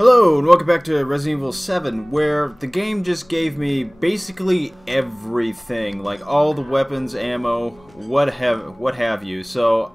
Hello and welcome back to Resident Evil 7 where the game just gave me basically everything like all the weapons, ammo, what have what have you. So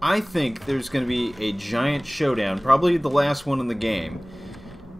I think there's going to be a giant showdown, probably the last one in the game.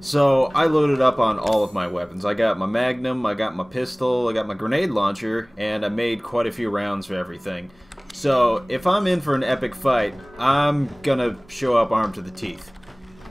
So I loaded up on all of my weapons. I got my Magnum, I got my pistol, I got my grenade launcher, and I made quite a few rounds for everything. So if I'm in for an epic fight, I'm gonna show up armed to the teeth.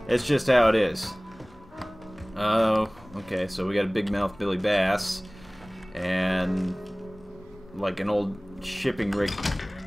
It's just how it is. Oh, okay, so we got a big mouth Billy Bass and like an old shipping rig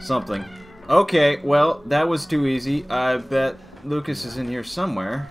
something. Okay, well, that was too easy. I bet Lucas is in here somewhere.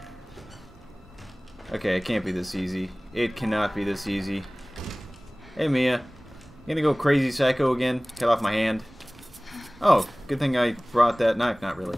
Okay, it can't be this easy. It cannot be this easy. Hey, Mia. Gonna go crazy psycho again? Cut off my hand? Oh, good thing I brought that knife. Not really.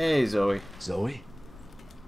Hey, Zoe. Zoe?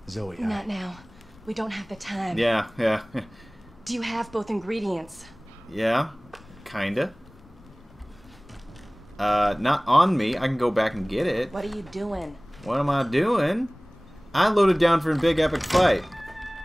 Zoe, I... Not now. We don't have the time. Yeah, yeah. Do you have both ingredients? yeah, kinda. Uh, not on me. I can go back and get it. What are you doing? What am I doing? I loaded down for a big epic fight.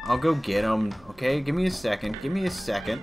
I'll go get him. Okay, give me a second. Give me a second.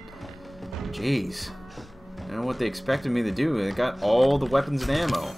Jeez. I don't know what they expected me to do. They got all the weapons and ammo.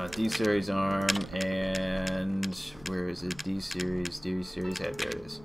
Uh, D-Series arm and... Where is it? D-Series, D-Series head. There it is.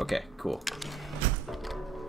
Okay, cool.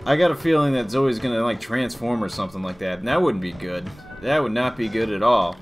I got a feeling that Zoe's gonna, like, transform or something like that. And that wouldn't be good. That would not be good at all.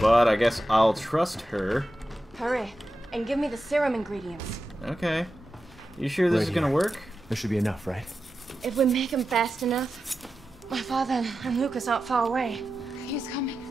But I guess I'll trust her. Hurry, and give me the serum ingredients. Okay. You sure this Right is gonna here. work? There should be enough, right? If we make him fast enough, my father and Lucas aren't far away. He's coming.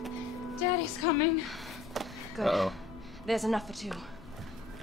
Daddy's coming. Good. Uh-oh. There's enough for two.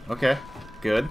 Okay. Good.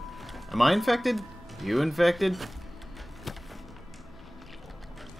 Am I infected? You infected?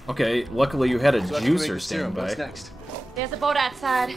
Okay, luckily you had a So I can make juicer the serum. standby. What's next? There's a boat outside.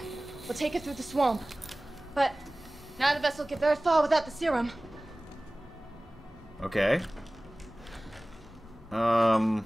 We'll take it through the swamp. But none of us will get very far without the serum. Okay. Um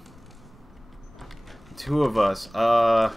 two of us. Uh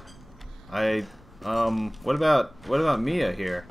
I um what about what about Mia here?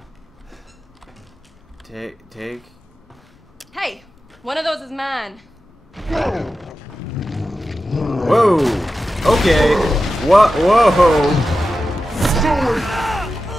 Take take Hey, one of those is mine. Whoa! Okay. What whoa Zoe!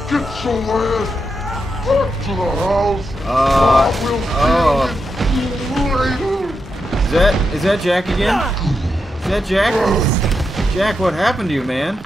Get your ass back to the house! Uh I will oh see you later! Is that is that Jack again? Is that Jack? Jack, what happened to you, man?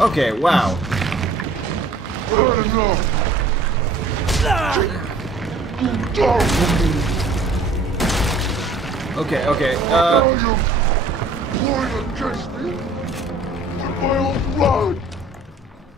Okay, wow. Had enough! You die for me! Okay, okay. Uh you point against me with my own blood!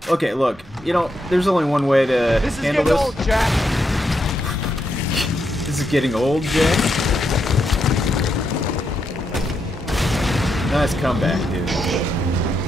okay, look. You know, there's only one way to This is handle getting this. old, Jack. This is getting old, Jack. Nice comeback, dude.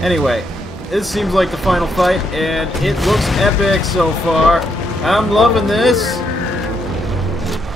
Anyway, this seems like the final fight, and it looks epic so far. I'm loving this.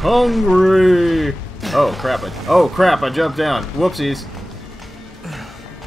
Hungry. Oh crap! I, oh crap! I jumped down. Whoopsies.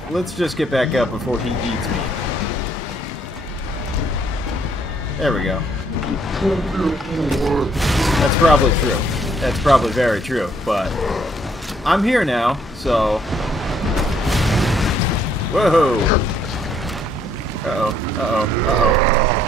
Let's just get back up before he eats me. There we go. That's probably true. That's probably very true, but I'm here now, so. Whoa! Uh oh, uh oh.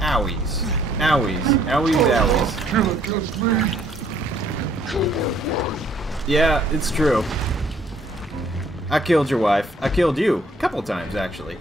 Owies. Owies. Owies, owies. Yeah, it's true. I killed your wife. I killed you. A couple times, actually.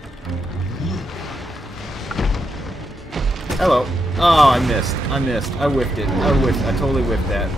Hello. Oh, I missed. I missed. I whiffed it. I whiffed. I totally whiffed that.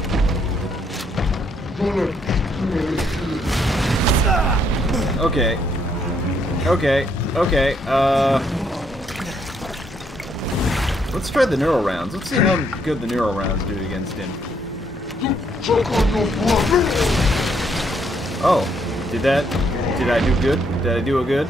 Okay. Okay. Okay. Uh. Let's try the neuro rounds. Let's see how good the neuro rounds do against him. Oh, did that? Did I do good? Did I do a good?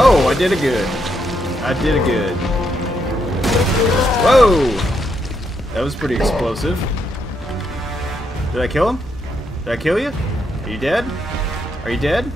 Oh, I did a good. I did a good. Whoa! That was pretty explosive. Did I kill him? Did I kill you? Are you dead? Are you dead?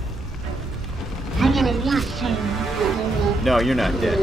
No, you're not dead.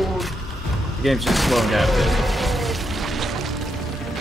The game's just slowing down a bit.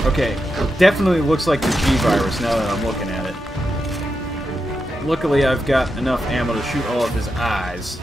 Okay, it definitely looks like the G-Virus now that I'm looking at it. Luckily, I've got enough ammo to shoot all of his eyes.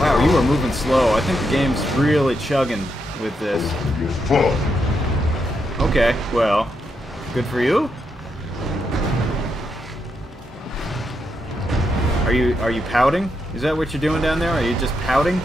Wow, you are moving slow. I think the game's really chugging with this. Okay, well, good for you. Are you are you pouting? Is that what you're doing down there? Are you just pouting?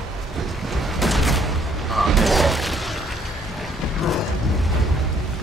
Oh,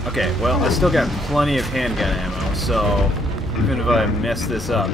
Okay, well, I still got plenty of handgun ammo, so even if I mess this up.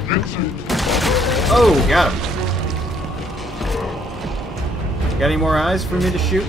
Oh, got him. Got any more eyes for me to shoot?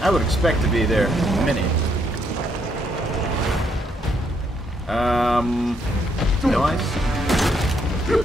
I would expect to be there a. Um, no eyes? Don't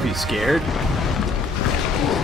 be scared.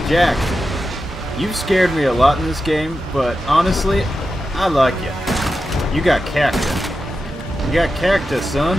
Jack, you've scared me a lot in this game, but honestly, I like you. You got cactus. You got cactus, son.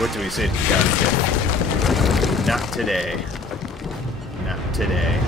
What do we say to cactus? Not today. Not today.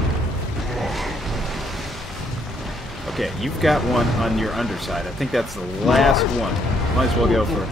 Okay, you've got one on your underside. I think that's the last one. Might as well go for it.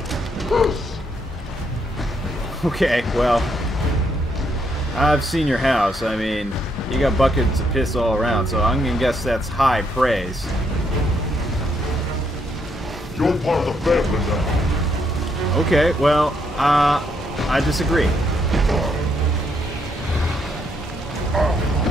Okay, well, I've seen your house. I mean, you got buckets of piss all around, so I'm gonna guess that's high praise. You're part of the family now. Okay, well, uh, I disagree.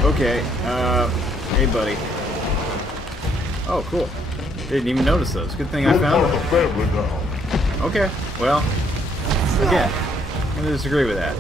Okay, uh, hey buddy. Oh, cool. Didn't even notice those. Good thing I You're part found them. the family now. Okay, well, again, I'm gonna disagree with that.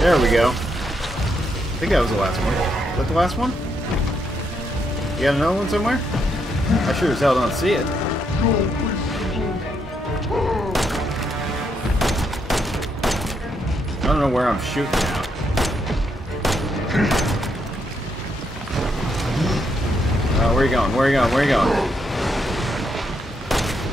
There we go. I think that was the last one. Is that the last one? You got another one somewhere? I sure as hell don't see it. I don't know where I'm shooting now. Uh, where you going? Where are you going? Where are you going?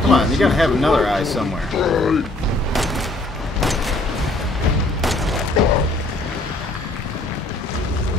Come on, you gotta have another eye somewhere.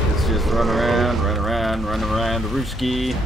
Let's just run around, run around, run around, Rooski.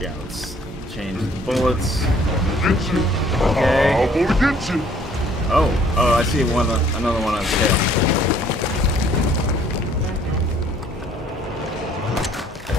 Yeah, let's change the bullets. Okay. I'm gonna get you. Oh, oh, I see one, another one on the tail.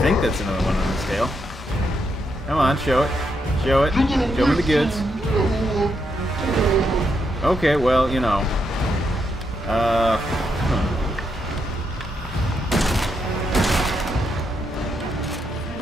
Think that's another one on the scale. Come on, show it. Show it. Show me the goods. Okay, well, you know. Uh, huh.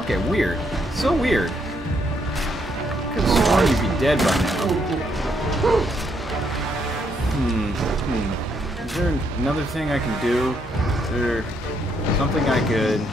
Okay, weird. So weird. Could have sworn you'd be dead by now. Hmm. Hmm. Is there another thing I can do? Is there something I could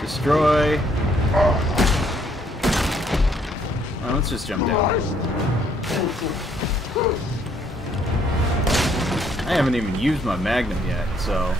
destroy? Well, let's just jump down. I haven't even used my magnum yet, so.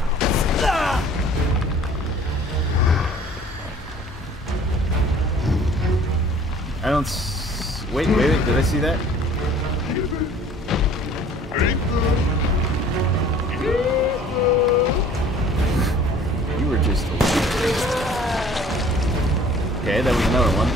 I don't. S wait, wait, wait. Did I see that? Okay, that was another one.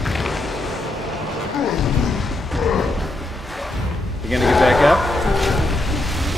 You gonna get back up?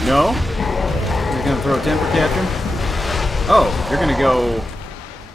No? You're gonna throw a temper tantrum? Oh, you're gonna go.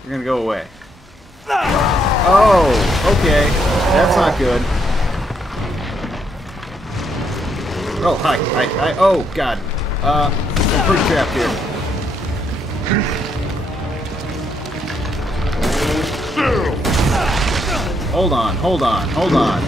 You're gonna go away. Oh, okay. That's not good. Oh, hi, hi, hi. Oh, God. Uh, I'm pretty trapped here. Hold on, hold on, hold on.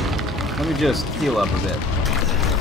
Let me just heal up a bit.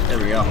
There we go.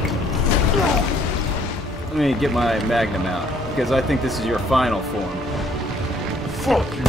Let me get my magnum out, because I think this is your final form. Fuck you.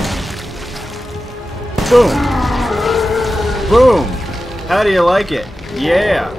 Boom! Boom! How do you like it? Yeah!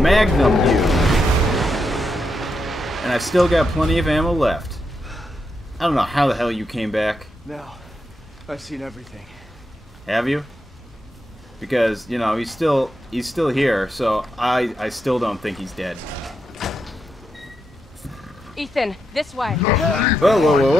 Magnum you! And I've still got plenty of ammo left. I don't know how the hell you came back. Now, I've seen everything. Have you? Because, you know, he's still he's still here, so I I still don't think he's dead. Ethan, this way. Whoa, whoa, whoa,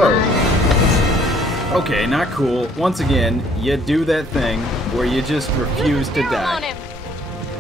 whoa. Okay, not cool. Once again, you do that thing where you just refuse to Serum on die. him.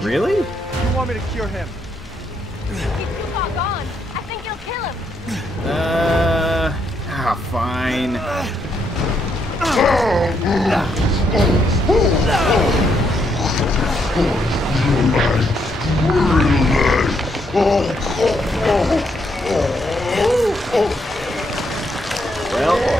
Really? You want me to cure him? He's too far gone. I think you'll kill him. Uh, ah, fine. Well,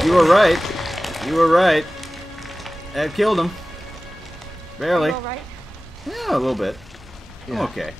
you were right. You were right. I killed him. Barely. All right. Yeah, a little bit. Yeah. Okay.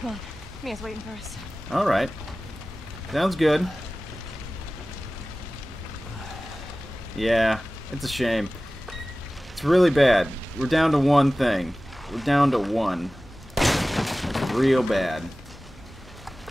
Come on. Mia's waiting for us. All right. Sounds good. Yeah, it's a shame. It's really bad. We're down to one thing. We're down to one. Real bad.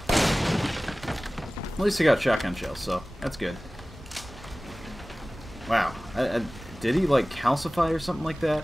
At least I got shotgun shells, so that's good. Wow. I, I, did he like calcify or something like that?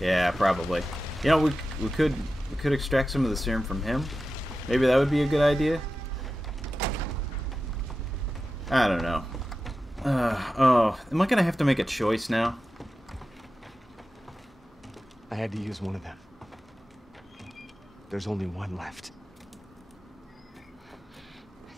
Yeah, probably. You know, we we could we could extract some of the serum from him. Maybe that would be a good idea. I don't know. Uh, oh, am I gonna have to make a choice now? I had to use one of them. There's only one left.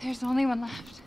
There's only one left.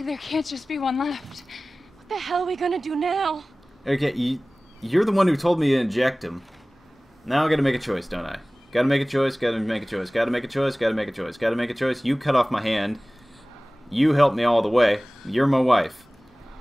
There can't just be one left. What the hell are we gonna do now? Okay, you, you're the one who told me to inject him. Now I gotta make a choice, don't I? Gotta make a choice, gotta make a choice, gotta make a choice, gotta make a choice, gotta make a choice. You cut off my hand. You helped me all the way. You're my wife.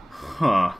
Huh.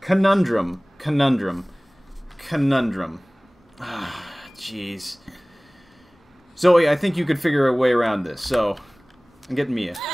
Conundrum. Conundrum. Conundrum. Ah, jeez. Zoe, I think you could figure a way around this, so... I'm getting Mia.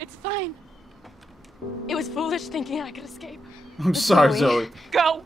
It's fine. It was foolish thinking I could escape. I'm sorry, Zoe. Zoe. Go!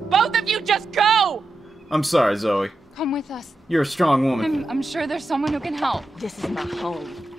Both of you just go! I'm sorry, Zoe. Come with us. You're a strong woman. I'm, I'm sure there's someone who can help. This is my home.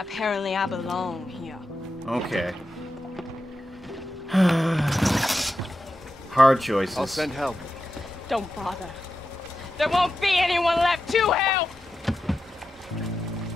Apparently I belong here. Okay. Hard choices. I'll send help. Don't bother. There won't be anyone left to help!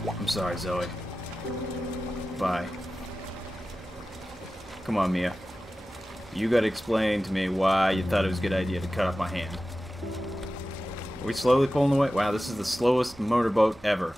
I'm sorry, Zoe. Bye. Come on, Mia. You gotta explain to me why you thought it was a good idea to cut off my hand. Are we slowly pulling away? Wow, this is the slowest motorboat ever.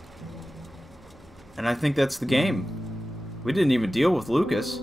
And I think that's the game. We didn't even deal with Lucas.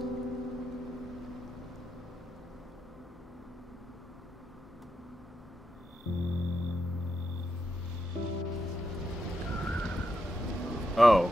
Oh.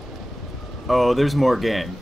Oh, there's more game.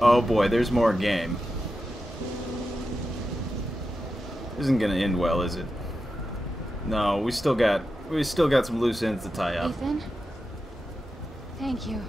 Oh boy, there's more game. Isn't gonna end well, is it? No, we still got we still got some loose ends to tie up. Ethan? Thank you.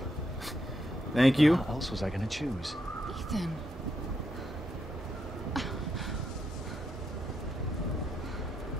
Thank you. What else was I gonna choose? Ethan.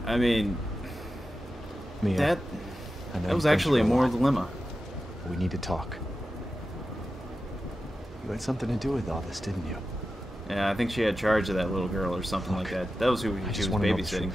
I mean, Mia, that I that you've was actually a through moral dilemma. We need to talk. You had something to do with all this, didn't you? Yeah, I think she had charge of that little girl or something like that. That was who I she was want to know the babysitting.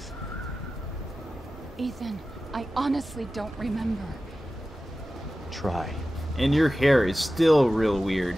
Ethan, I honestly don't remember. Try. And your hair is still real weird.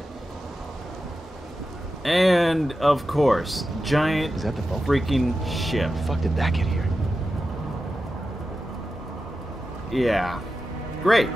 And of course, giant Is that the boat? freaking ship. How the fuck did that get here? Yeah. Great.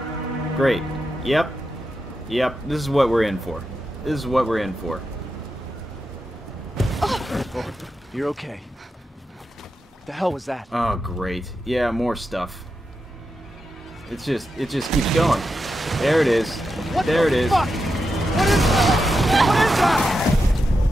Great. Yep. Yep. This is what we're in for. This is what we're in for. Ah! Oh, You're okay. What the hell was that? Oh, great. Yeah, more stuff. It's just, it just keeps going. There it is. What there it is.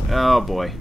Oh boy.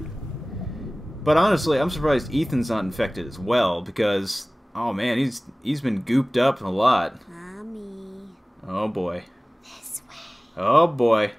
But honestly, I'm surprised Ethan's not infected as well because, oh man, he's he's been gooped up a lot. Mommy, Oh boy. Oh boy.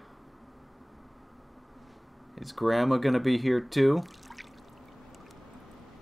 Is Grandma gonna be here too?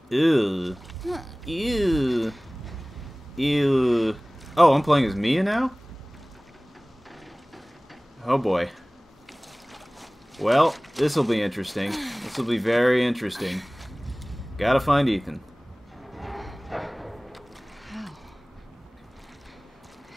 Ew. Ew. Ew. Oh, I'm playing as Mia now? Oh boy. Well, this will be interesting. This will be very interesting. Gotta find Ethan.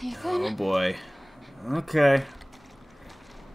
Ethan? Oh boy. Okay.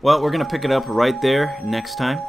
Well, we're gonna pick it up right there next time.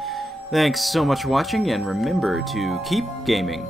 Thanks so much for watching, and remember to keep gaming.